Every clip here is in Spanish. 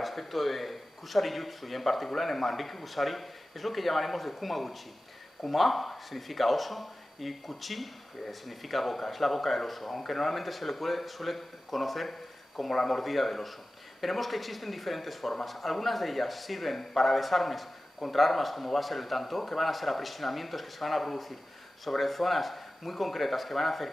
aspecto de Kusari Jutsu y en particular en Manriki Kusari es lo que llamaremos de Kumaguchi. Kuma significa oso y Kuchi significa boca, es la boca del oso, aunque normalmente se le suele conocer como la mordida del oso. Veremos que existen diferentes formas. Algunas de ellas sirven para desarmes contra armas como va a ser el tanto, que van a ser aprisionamientos que se van a producir sobre zonas muy concretas que van a hacer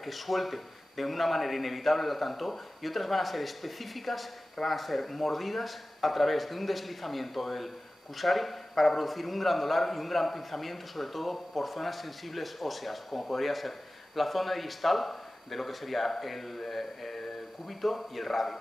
que suelte de una manera inevitable el tanto, y otras van a ser específicas que van a ser mordidas a través de un deslizamiento del kusari para producir un gran dolor y un gran pinzamiento, sobre todo por zonas sensibles óseas, como podría ser la zona distal de lo que sería el, eh, cúbito y el radio.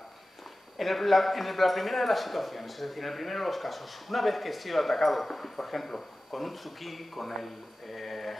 En, la, primera de las situaciones, es decir, en el primero de los casos, una vez que he sido atacado, por ejemplo, con un tsuki, con, el, eh,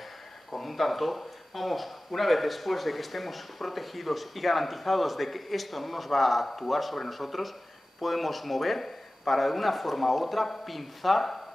con un tanto, vamos, una vez después de que estemos protegidos y garantizados de que esto no nos va a actuar sobre nosotros, podemos mover para de una forma u otra pinzar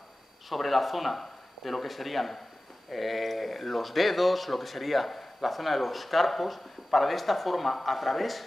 sobre la zona de lo que serían eh, los dedos, lo que sería la zona de los carpos, para de esta forma a través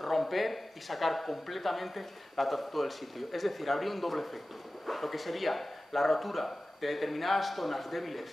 romper y sacar completamente la todo del sitio. Es decir, habría un doble efecto. Lo que sería la rotura de determinadas zonas débiles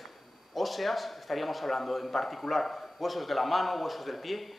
óseas, estaríamos hablando en particular huesos de la mano, huesos del pie,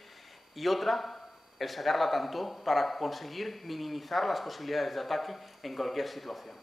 y otra, el sacarla tanto para conseguir minimizar las posibilidades de ataque en cualquier situación.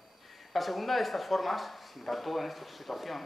La segunda de estas formas, sin tanto en esta situación,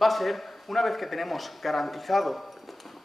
va a ser, una vez que tenemos garantizado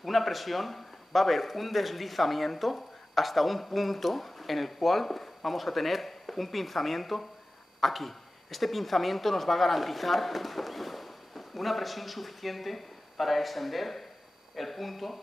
una presión, va a haber un deslizamiento hasta un punto en el cual vamos a tener un pinzamiento aquí. Este pinzamiento nos va a garantizar una presión suficiente para extender el punto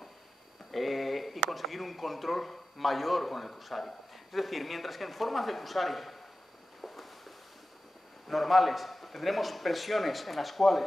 eh, y conseguir un control mayor con el kusari. Es decir, mientras que en formas de kusari normales tendremos presiones en las cuales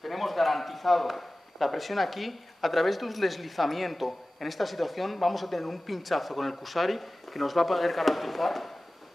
tenemos garantizado la presión aquí, a través de un deslizamiento en esta situación vamos a tener un pinchazo con el kusari que nos va a poder garantizar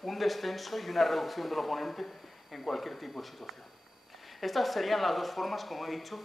un descenso y una reducción del oponente en cualquier tipo de situación. Estas serían las dos formas, como he dicho,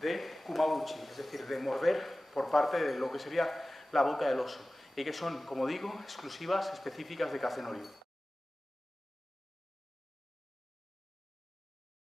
de kumaguchi, es decir, de morder por parte de lo que sería la boca del oso, y que son, como digo, exclusivas, específicas de Kazenorio.